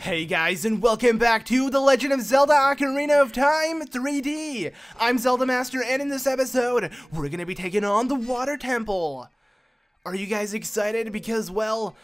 Hey guys, and welcome back to The Legend of Zelda Ocarina of Time 3D! I'm Zelda Master, and in this episode, we're gonna be taking on the Water Temple! Are you guys excited? Because, well,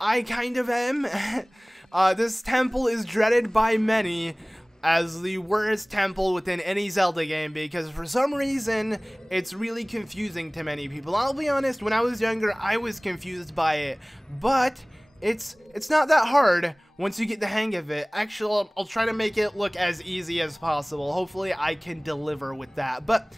I kind of am. uh, this temple is dreaded by many as the worst temple within any Zelda game because for some reason, it's really confusing to many people. I'll be honest, when I was younger, I was confused by it, but it's it's not that hard once you get the hang of it. Actually, I'll, I'll, try to make it look as easy as possible. Hopefully, I can deliver with that. But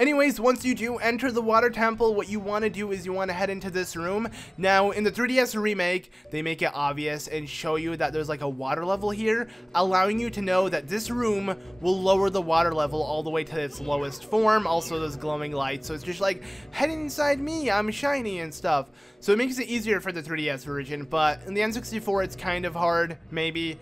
Anyways, once you do enter the water temple, what you want to do is you want to head into this room. Now, in the 3DS remake, they make it obvious and show you that there's like a water level here, allowing you to know that this room will lower the water level all the way to its lowest form. Also, those glowing lights. So it's just like, head inside me, I'm shiny and stuff. So it makes it easier for the 3DS version, but in the N64, it's kind of hard, maybe.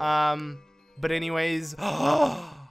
Um, but anyways,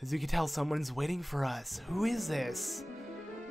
As you can tell, someone's waiting for us. Who is this?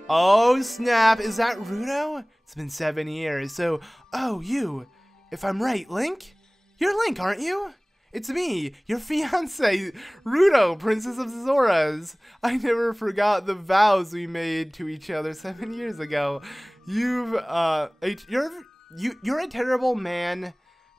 Oh, snap. Is that Ruto? It's been seven years. So, oh, you. If I'm right, Link? You're Link, aren't you? It's me, your fiance, Ruto, Princess of Zoras. I never forgot the vows we made to each other seven years ago. You've, uh, you're, you, you're a terrible man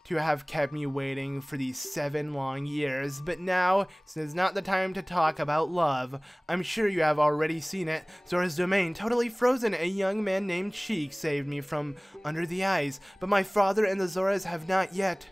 to have kept me waiting for these seven long years, but now, since it's not the time to talk about love, I'm sure you have already seen it. Zora's domain, totally frozen, a young man named Sheik saved me from under the ice, but my father and the Zoras have not yet.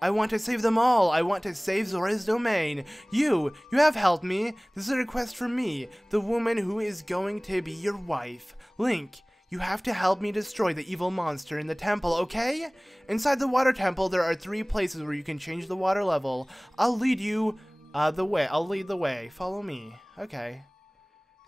I want to save them all. I want to save Zora's domain. You, you have helped me. This is a request from me, the woman who is going to be your wife. Link, you have to help me destroy the evil monster in the temple, okay? Inside the water temple, there are three places where you can change the water level. I'll lead you uh, the way. I'll lead the way. Follow me. Okay.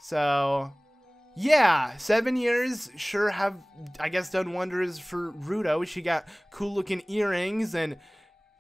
So, yeah, seven years sure have, I guess, done wonders for Ruto. She got cool looking earrings and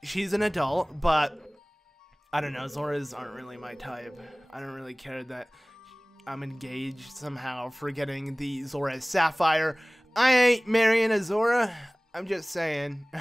she's an adult, but I don't know. Zoras aren't really my type. I don't really care that I'm engaged somehow for getting the Zora Sapphire. I ain't marrying a Zora. I'm just saying.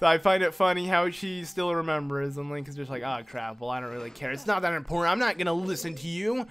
I find it funny how she still remembers, and Link is just like, oh crap, well, I don't really care. It's not that important. I'm not gonna listen to you.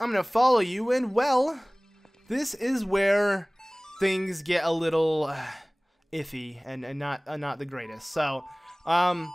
I'm gonna follow you, and well, this is where things get a little uh, iffy and, and not uh, not the greatest. So, um,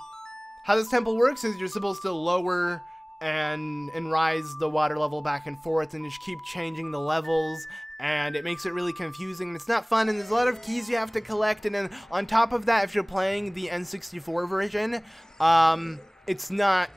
how this temple works is you're supposed to lower and and rise the water level back and forth and just keep changing the levels and it makes it really confusing and it's not fun and there's a lot of keys you have to collect and then on top of that if you're playing the N64 version um, it's not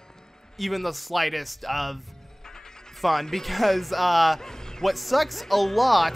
even the slightest of fun because uh, what sucks a lot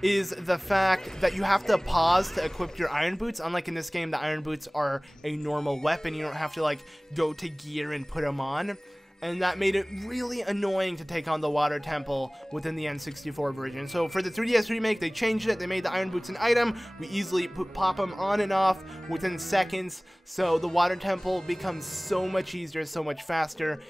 is the fact that you have to pause to equip your iron boots. Unlike in this game, the iron boots are a normal weapon. You don't have to like go to gear and put them on and that made it really annoying to take on the Water Temple within the N64 version. So for the 3DS remake, they changed it. They made the Iron Boots an item. We easily put, pop them on and off within seconds. So the Water Temple becomes so much easier, so much faster,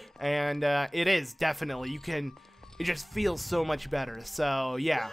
and uh, it is definitely. You can, it just feels so much better. So yeah.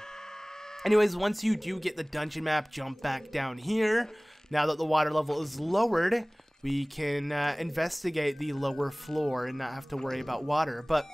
Anyways, once you do get the dungeon map, jump back down here. Now that the water level is lowered, we can uh, investigate the lower floor and not have to worry about water. But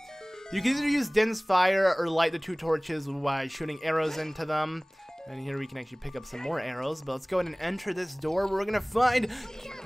you can either use Din's Fire or light the two torches by shooting arrows into them. And here we can actually pick up some more arrows. But let's go ahead and enter this door. where We're going to find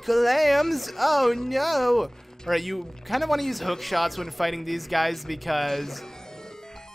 clams. Oh, no. All right, you kind of want to use hook shots when fighting these guys because...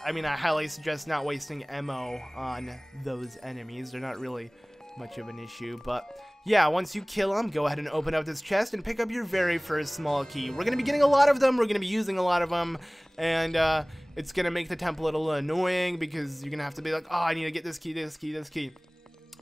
I mean, I highly suggest not wasting ammo on those enemies. They're not really much of an issue, but yeah, once you kill them, go ahead and open up this chest and pick up your very first small key. We're going to be getting a lot of them, we're going to be using a lot of them, and uh, it's going to make the temple a little annoying because you're going to have to be like, oh, I need to get this key, this key, this key.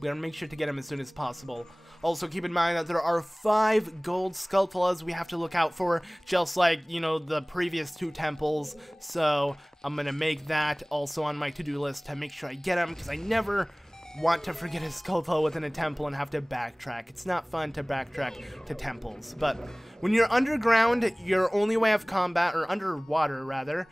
We gotta make sure to get them as soon as possible. Also, keep in mind that there are five gold Skulltulas we have to look out for, just like, you know, the previous two temples. So, I'm gonna make that also on my to-do list to make sure I get them, because I never want to forget a Skulltula within a temple and have to backtrack. It's not fun to backtrack to temples, but when you're underground, your only way of combat, or underwater rather,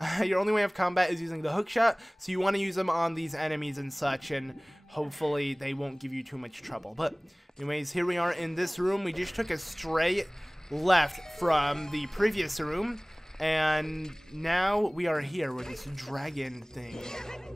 your only way of combat is using the hookshot, so you want to use them on these enemies and such, and hopefully they won't give you too much trouble. But anyways, here we are in this room. We just took a straight left from the previous room. And now we are here where this dragon thing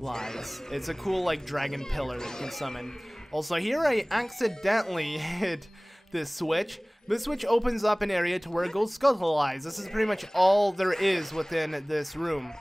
lies. It's a cool, like, dragon pillar that you can summon. Also, here I accidentally hit this switch. This switch opens up an area to where Gold Skull lies. This is pretty much all there is within this room.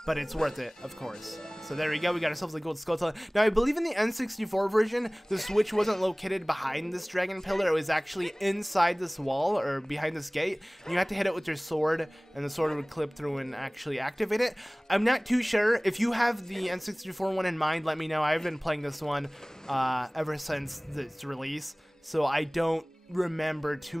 But it's worth it, of course. So there we go, we got ourselves a gold skull. Now, I believe in the N64 version, the switch wasn't located behind this dragon pillar. It was actually inside this wall, or behind this gate. And you had to hit it with your sword, and the sword would clip through and actually activate it. I'm not too sure. If you have the N64 one in mind, let me know. I've been playing this one uh, ever since its release, so I don't remember too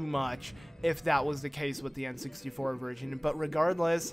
much if that was the case with the N64 version. But regardless,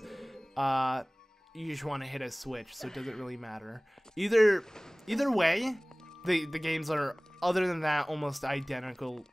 uh, you just want to hit a switch, so it doesn't really matter. Either either way, the the games are other than that almost identical.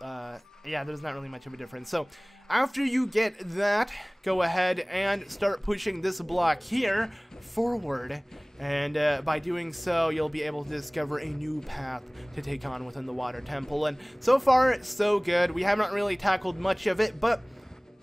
Uh, yeah, there's not really much of a difference. So after you get that, go ahead and start pushing this block here forward. And uh, by doing so, you'll be able to discover a new path to take on within the Water Temple. And so far, so good. We haven't really tackled much of it, but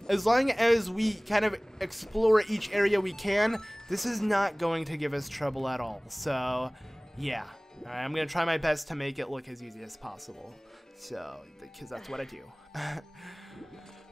as long as we kind of explore each area we can, this is not going to give us trouble at all. So, yeah. I'm going to try my best to make it look as easy as possible. So, because that's what I do. but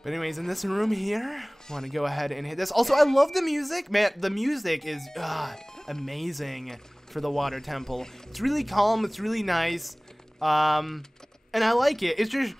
anyways, in this room here, want to go ahead and hit this. Also, I love the music. Man, the music is uh, amazing for the water temple. It's really calm. It's really nice. Um, and I like it. It's just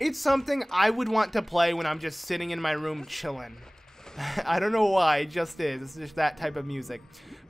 it's something I would want to play when I'm just sitting in my room chilling. I don't know why, it just is. It's just that type of music.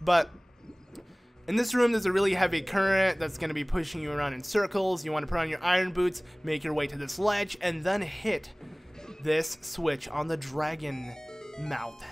But in this room, there's a really heavy current that's going to be pushing you around in circles. You want to put on your iron boots, make your way to this ledge, and then hit this switch on the dragon mouth.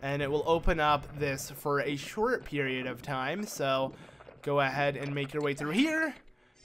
And it will open up this for a short period of time. So go ahead and make your way through here.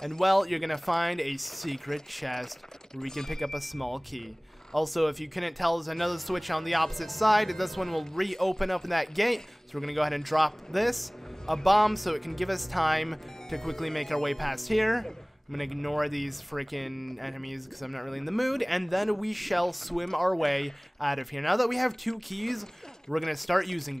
And well, you're gonna find a secret chest where we can pick up a small key. Also, if you couldn't tell, there's another switch on the opposite side. This one will reopen up that gate. So we're gonna go ahead and drop this, a bomb, so it can give us time to quickly make our way past here. I'm gonna ignore these freaking enemies because I'm not really in the mood. And then we shall swim our way out of here. Now that we have two keys, we're gonna start using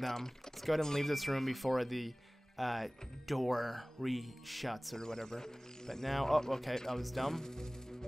them. Let's go ahead and leave this room before the uh, door re-shuts or whatever. But now, oh, okay, that was dumb.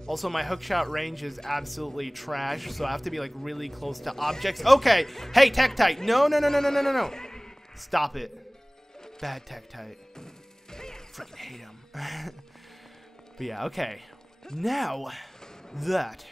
Also, my hookshot range is absolutely trash, so I have to be like really close to objects. Okay, hey, Tektite, no, no, no, no, no, no, no, no. Stop it. Bad Tektite. Freaking hate him. but yeah, okay. Now that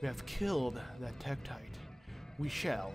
we have killed that Tektite, we shall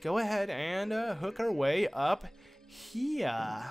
go ahead and uh, hook our way up here.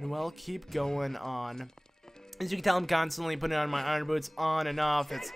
And we'll keep going on. As you can tell, I'm constantly putting on my iron boots on and off. It's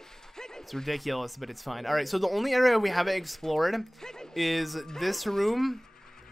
it's ridiculous, but it's fine. All right, so the only area we haven't explored is this room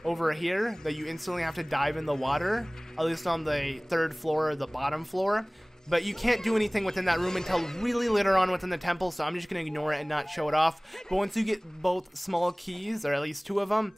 over here that you instantly have to dive in the water, at least on the third floor or the bottom floor. But you can't do anything within that room until really later on within the temple, so I'm just going to ignore it and not show it off. But once you get both small keys, or at least two of them,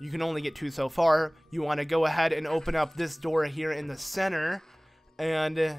you can only get two so far. You want to go ahead and open up this door here in the center and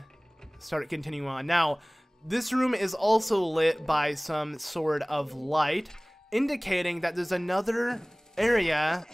start continuing on. Now, this room is also lit by some sort of light, indicating that there's another area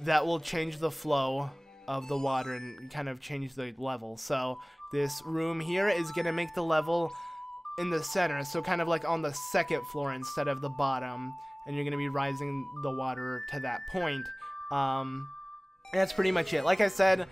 that will change the flow of the water and kind of change the level. So this room here is going to make the level in the center, so kind of like on the second floor instead of the bottom, and you're going to be rising the water to that point. Um, that's pretty much it. Like I said,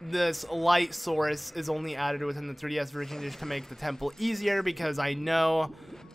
this light source is only added within the 3DS version just to make the temple easier because I know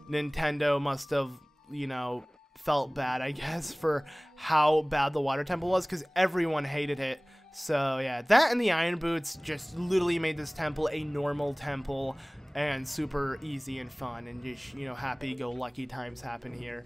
Nintendo must have, you know, felt bad, I guess, for how bad the water temple was because everyone hated it. So yeah, that and the iron boots just literally made this temple a normal temple and super easy and fun and just, you know, happy-go-lucky times happen here.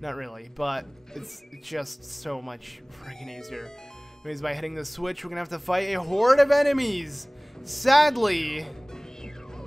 Not really, but it's just so much freaking easier means by hitting the switch, we're gonna have to fight a horde of enemies. Sadly,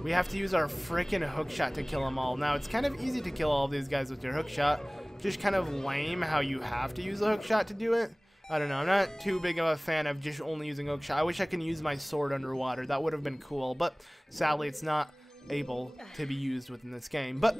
we have to use our freaking hookshot to kill them all. Now, it's kind of easy to kill all these guys with your hookshot. Just kind of lame how you have to use a hookshot to do it. I don't know. I'm not too big of a fan of just only using hookshot. I wish I could use my sword underwater. That would have been cool, but sadly, it's not able to be used within this game. But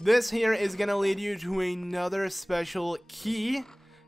This here is going to lead you to another special key.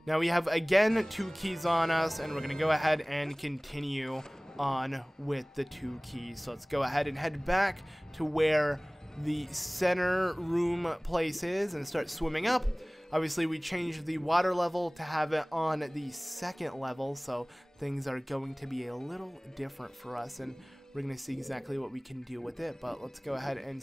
Now we have, again, two keys on us, and we're going to go ahead and continue on with the two keys. So let's go ahead and head back to where the center room place is and start swimming up. Obviously, we changed the water level to have it on the second level, so things are going to be a little different for us, and we're going to see exactly what we can do with it. But let's go ahead and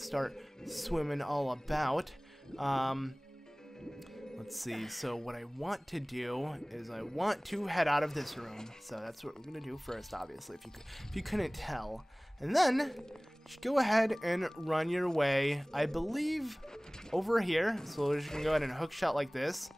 start swimming all about. Um, let's see. So what I want to do is I want to head out of this room. So that's what we're going to do first, obviously, if you, if you couldn't tell. And then just go ahead and run your way, I believe, over here. So we're just going to go ahead and hook shot like this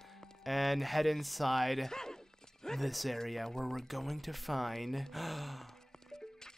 and head inside this area where we're going to find,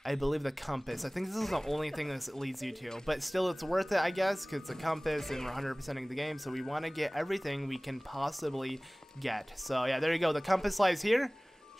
I believe, the compass. I think this is the only thing this leads you to, but still it's worth it, I guess, because it's a compass and we're 100%ing the game, so we want to get everything we can possibly get. So yeah, there you go. The compass lies here.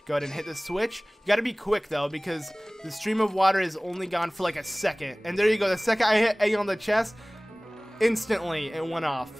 Go ahead and hit the switch. You gotta be quick though, because the stream of water is only gone for like a second. And there you go. The second I hit A on the chest, instantly it went off.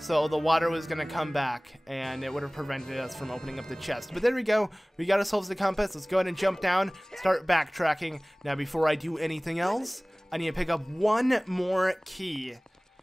So the water was gonna come back, and it would have prevented us from opening up the chest. But there we go. We got ourselves the compass. Let's go ahead and jump down, start backtracking. Now, before I do anything else, I need to pick up one more key.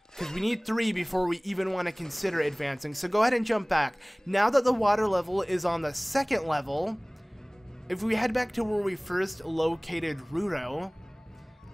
Because we need three before we even want to consider advancing. So go ahead and jump back. Now that the water level is on the second level, if we head back to where we first located Ruto,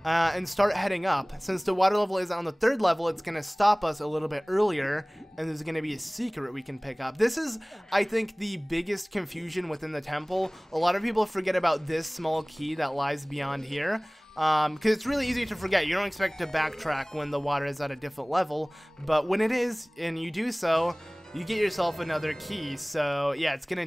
uh, and start heading up. Since the water level is on the third level, it's going to stop us a little bit earlier, and there's going to be a secret we can pick up. This is, I think, the biggest confusion within the temple. A lot of people forget about this small key that lies beyond here. Um, because it's really easy to forget. You don't expect to backtrack when the water is at a different level, but when it is, and you do so, you get yourself another key. So yeah, it's gonna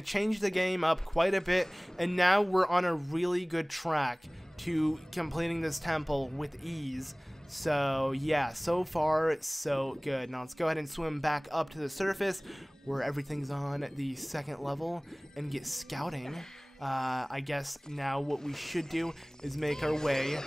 change the game up quite a bit, and now we're on a really good track to completing this temple with ease. So yeah, so far so good. Now let's go ahead and swim back up to the surface where everything's on the second level and get scouting. Uh, I guess now what we should do is make our way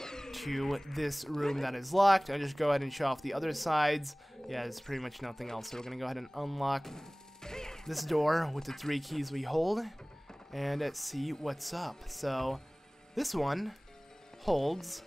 to this room that is locked. I'll just go ahead and show off the other sides. Yeah, there's pretty much nothing else. So we're going to go ahead and unlock this door with the three keys we hold and see what's up. So this one holds,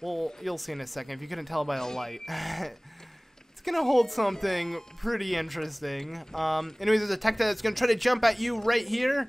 well, you'll see in a second if you couldn't tell by the light. it's to hold something pretty interesting. Um, anyways, there's a tech that's to try to jump at you right here.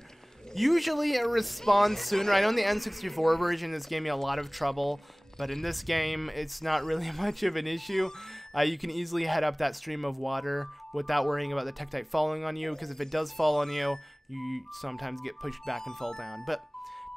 Usually it responds sooner. I know in the N64 version this gave me a lot of trouble, but in this game it's not really much of an issue. Uh, you can easily head up that stream of water without worrying about the Tektite falling on you, because if it does fall on you, you sometimes get pushed back and fall down. But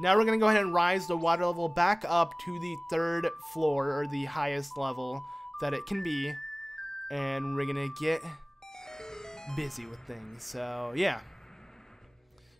now we're going to go ahead and rise the water level back up to the third floor, or the highest level that it can be, and we're going to get busy with things. So, yeah.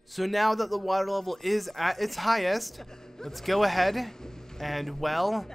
So now that the water level is at its highest, let's go ahead and, well,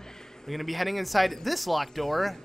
we're going to be heading inside this locked door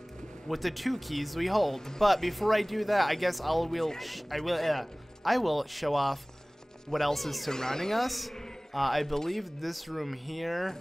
with the two keys we hold. But before I do that, I guess I'll will I will uh, I will show off what else is surrounding us. Uh, I believe this room here.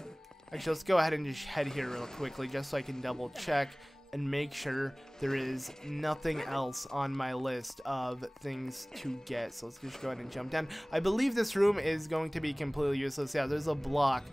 Actually, let's go ahead and just head here real quickly just so I can double check and make sure there is nothing else on my list of things to get. So let's just go ahead and jump down. I believe this room is going to be completely useless. Yeah, there's a block.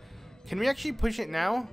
Can we actually push it now?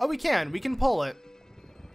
Oh, we can. We can pull it,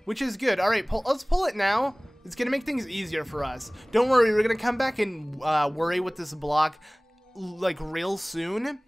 which is good. All right, pull, let's pull it now. It's going to make things easier for us. Don't worry, we're going to come back and uh, worry with this block like real soon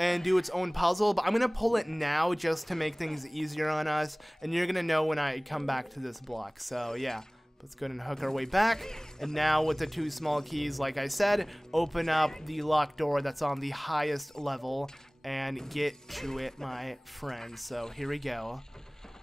and do its own puzzle, but I'm going to pull it now just to make things easier on us, and you're going to know when I come back to this block. So, yeah. Let's go and hook our way back. And now with the two small keys, like I said, open up the locked door that's on the highest level and get to it, my friends. So here we go.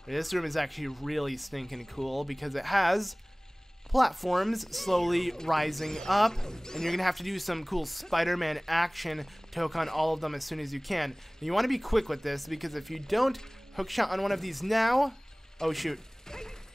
This room is actually really stinking cool because it has platforms slowly rising up, and you're going to have to do some cool Spider-Man action to hook on all of them as soon as you can. And you want to be quick with this, because if you don't hook shot on one of these now, oh shoot,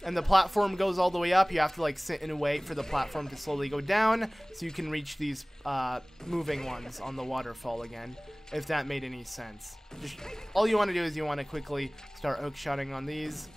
and the platform goes all the way up, you have to like sit and wait for the platform to slowly go down, so you can reach these uh, moving ones on the waterfall again, if that made any sense. Just, all you want to do is you want to quickly start hook shotting on these,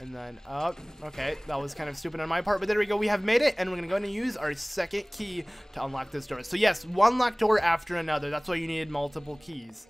And then up. Okay, that was kind of stupid on my part, but there we go. We have made it, and we're going to go and use our second key to unlock this door. So yes, one locked door after another. That's why you needed multiple keys.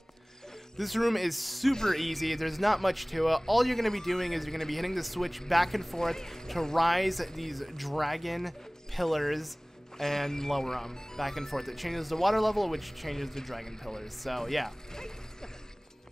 This room is super easy. There's not much to it. All you're going to be doing is you're going to be hitting the switch back and forth to rise these dragon pillars and lower them back and forth. It changes the water level, which changes the dragon pillars. So, yeah.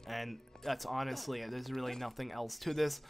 And that's honestly it. There's really nothing else to this.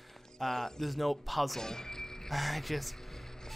Uh, there's no puzzle. Just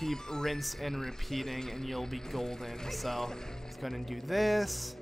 keep rinse and repeating and you'll be golden. So, let's go ahead and do this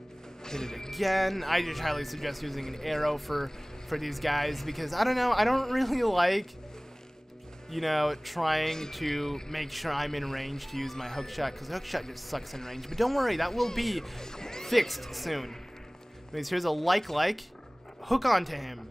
hit it again. I just highly suggest using an arrow for for these guys because I don't know, I don't really like you know, trying to make sure I'm in range to use my hook shot because hook shot just sucks in range. But don't worry, that will be fixed soon. Anyways, here's a like-like. Hook onto him.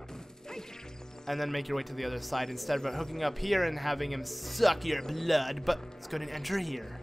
And then make your way to the other side instead of hooking up here and having him suck your blood. But let's go and enter here.